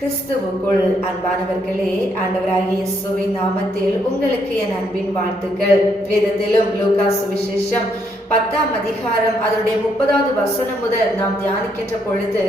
கிறிஸ்துவுக்குள் அன்பானவர்களே ஆண்டவராகிய இயேசுவின் நாமத்தில் உங்களுக்கு என் அன்பின் வாழ்த்துக்கள். வேதத்திலும் லூகா சுவிசேஷம் பத்தாம் அதிகாரம் அதனுடைய முப்பதாவது வசனம் முதல் நாம் தியானிக்கின்ற பொழுது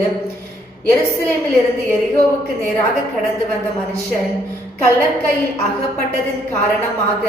எருசலேமில் இருந்து எரிகோவுக்கு நேராக கடந்து வந்த மனுஷன் கள்ளர் கையில் அகப்பட்டதன் காரணமாக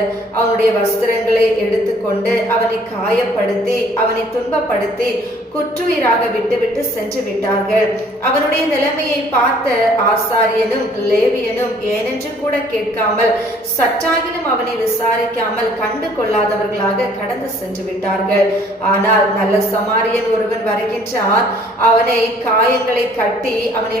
அவனுடைய வஸ்திரங்களை எடுத்துக்கொண்டு அவனை காயப்படுத்தி அவனை துன்பப்படுத்தி குற்றுயிராக விட்டுவிட்டு சென்று விட்டார்கள். அவனுடைய நிலைமையை பார்த்த ஆசாரியனும் லேவியனும் ஏனென்று கூட கேட்காமல் சற்றாகிலும் அவனை விசாரிக்காமல் கண்டு கொள்ளாதவர்களாக கடந்து சென்று விட்டார்கள். ஆனால் நல்ல சமாரியன் ஒருவன் வருகின்றான். அவனை காயங்களை கட்டி அவனை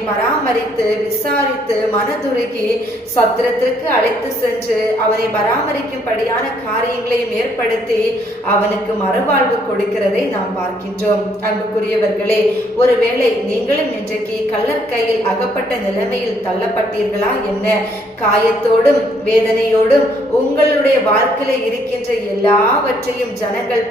பராமரித்து விசாரித்து மனதுருகி சத்திரத்திற்கு அழைத்து சென்று அவனை பராமரிக்கும்படியான காரியங்களையும் ஏற்படுத்தி அவனுக்கு மறுவாழ்வு கொடுக்கிறதை நாம் பார்க்கின்றோம். அன்புக்குரியவர்களே ஒருவேளை நீங்களும் இன்றைக்கு கள்ளர் அகப்பட்ட நிலைமையில் தள்ளப்பட்டீர்களா என்ன? காயத்தோடும் வேதனையோடும் உங்களுடைய வாழ்க்கையில இருக்கின்ற எல்லாவற்றையும் ஜனங்கள்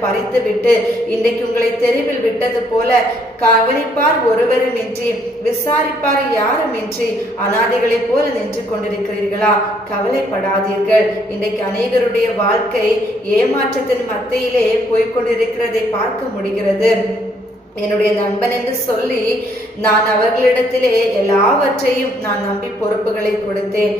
பறித்துவிட்டு இன்னைக்கு உங்களை தெருவில் விட்டது போல கவனிப்பார் ஒருவரும் இன்றி விசாரிப்பார் யாரும் இன்றி அனாதைகளைப் போல நின்று கொண்டிருக்கிறீர்களா? கவலைப்படாதீர்கள். இன்றைக்கு அநேகருடைய வாழ்க்கை ஏமாற்றத்தின் மத்தியிலே போய்கொண்டிருக்கிறதை பார்க்க முடிகிறது. என்னுடைய நண்பன் என்று சொல்லி நான் அவர்களிடத்திலே எல்லாவற்றையும் நான் நம்பி பொறுப்புகளை கொடுத்தேன்.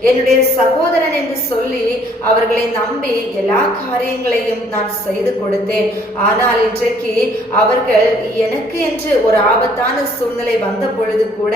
என்னுடைய சகோதரன் என்று சொல்லி அவர்களை நம்பி எல்லா காரியங்களையும் நான் செய்து கொடுத்தேன். ஆனால் இன்றைக்கு அவர்கள் எனக்கு என்று ஒரு ஆபத்தான சூழ்நிலை வந்த பொழுது கூட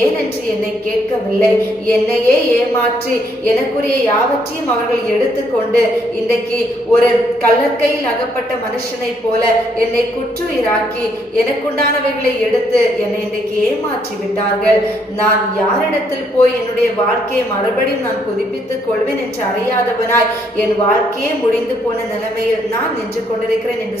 ஏன் என்று என்னை கேட்கவில்லை. என்னையே ஏமாற்றி எனக்குரிய யாவற்றையும் அவர்கள் எடுத்துக்கொண்டு இன்றைக்கு ஒரு கல்லற்கையில் அகப்பட்ட மனுஷனைப் போல என்னை குற்றுயிராக்கி எனக்குண்டானவைகளை எடுத்து என்னை இன்றைக்கு ஏமாற்றி விட்டார்கள். நான் யாரிடத்தில் போய் என்னுடைய வாழ்க்கையை மறுபடியும் நான் புதுப்பித்துக் கொள்வேன் என்று அறியாதவனாய் என் வாழ்க்கையே முடிந்து போன நிலைமையில் நான் நின்று கொண்டிருக்கிறேன் என்று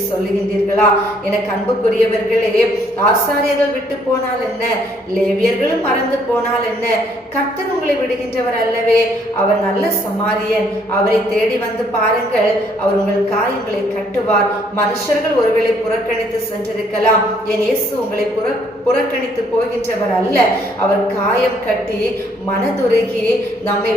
சொல்லுகின்றீர்களா? எனக்கு அன்புக்குரியவர்களே ஆசாரியர்கள் விட்டு போனால் என்ன? லேவியர்களும் மறந்து போனால் என்ன? கர்த்தர் உங்களை விடுகின்றவர் அல்லவே. அவர் நல்ல சமாரியன். அவரை தேடி வந்து பாருங்கள். அவர் உங்கள் காயங்களை கட்டுவார். மனுஷர்கள் ஒருவேளை புறக்கணித்து சென்றிருக்கலாம். என் இயேசு உங்களை புற புறக்கணித்து போகின்றவர் அல்ல. அவர் காயம் கட்டி மனதுருகி நம்மை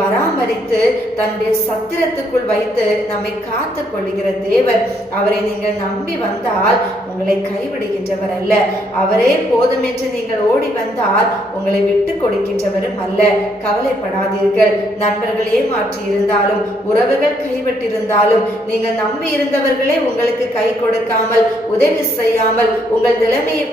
பராமரித்து தன்னுடைய சத்திரத்துக்குள் வைத்து நம்மை காத்து கொள்ளுகிற தேவன். அவரை நீங்கள் நம்பி வந்தால் உங்களை கைவிடுகின்றவர் அல்ல. அவரே போதும் என்று நீங்கள் ஓடி வந்தால் உங்களை விட்டு கொடுக்கின்றவரும் அல்ல. கவலைப்படாதீர்கள். நண்பர்கள் ஏமாற்றி இருந்தாலும் உறவுகள் கைவிட்டிருந்தாலும் நீங்கள் நம்பி இருந்தவர்களே உங்களுக்கு கை கொடுக்காமல் உதவி செய்யாமல் உங்கள் நிலைமையை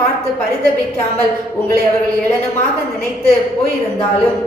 பார்த்து பரிதபிக்காமல் உங்களை அவர்கள் ஏளனமாக நினைத்து போயிருந்தாலும்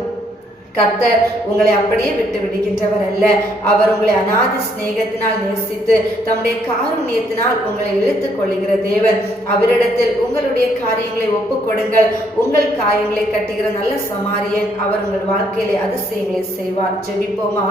கர்த்தர் உங்களை அப்படியே விட்டு விடுகின்றவர் அல்ல அவர் உங்களை அநாதி சிநேகத்தினால் நேசித்து தம்முடைய காருண்யத்தினால் உங்களை இழுத்துக் கொள்ளுகிற தேவன். அவரிடத்தில் உங்களுடைய காரியங்களை ஒப்புக்கொடுங்கள் உங்கள் காரியங்களை கட்டுகிற நல்ல சமாரியன் அவர் உங்கள் வாழ்க்கையிலே அதிசயங்களை செய்வார். ஜெபிப்போமா?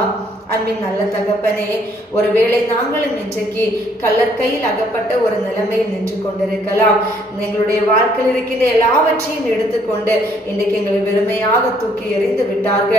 அன்பின் நல்ல தகப்பனே ஒருவேளை நாங்களும் இன்றைக்கு கள்ளற்கையில் அகப்பட்ட ஒரு நிலைமையில் நின்று கொண்டிருக்கலாம். எங்களுடைய வாழ்க்கையில் இருக்கின்ற எல்லாவற்றையும் எடுத்துக்கொண்டு இன்றைக்கு எங்களை வெறுமையாக தூக்கி எறிந்து விட்டார்கள்.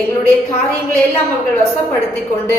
எங்களுடைய காரியங்களை எல்லாம் அவர்கள் வசப்படுத்தி கொண்டு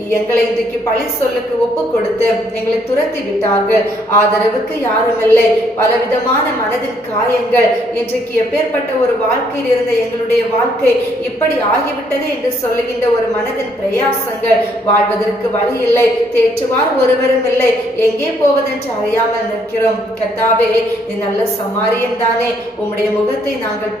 எங்களை இன்றைக்கு பழி சொல்லுக்கு ஒப்பு கொடுத்து எங்களை துரத்தி விட்டார்கள். ஆதரவுக்கு யாரும் இல்லை பலவிதமான மனதின் காயங்கள் இன்றைக்கு எப்பேற்பட்ட ஒரு வாழ்க்கையில் இருந்த எங்களுடைய வாழ்க்கை இப்படி ஆகிவிட்டது என்று சொல்லுகின்ற ஒரு மனதின் பிரயாசங்கள். வாழ்வதற்கு வழி இல்லை தேற்றுவார் ஒருவரும் இல்லை. எங்கே போவதென்று அறியாமல் நிற்கிறோம். கத்தாவே நீ நல்ல சமாரியன் தானே. உம்முடைய முகத்தை நாங்கள்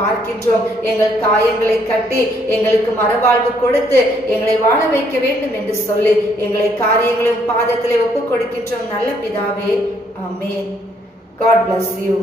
பார்க்கின்றோம். எங்கள் காயங்களை கட்டி எங்களுக்கு மறுவாழ்வு கொடுத்து எங்களை வாழ வைக்க வேண்டும் என்று சொல்லி எங்களை காரியங்களும் பாதத்திலே ஒப்புக் கொடுக்கின்றோம் நல்ல பிதாவே. அமே காட் பிளஸ் யூ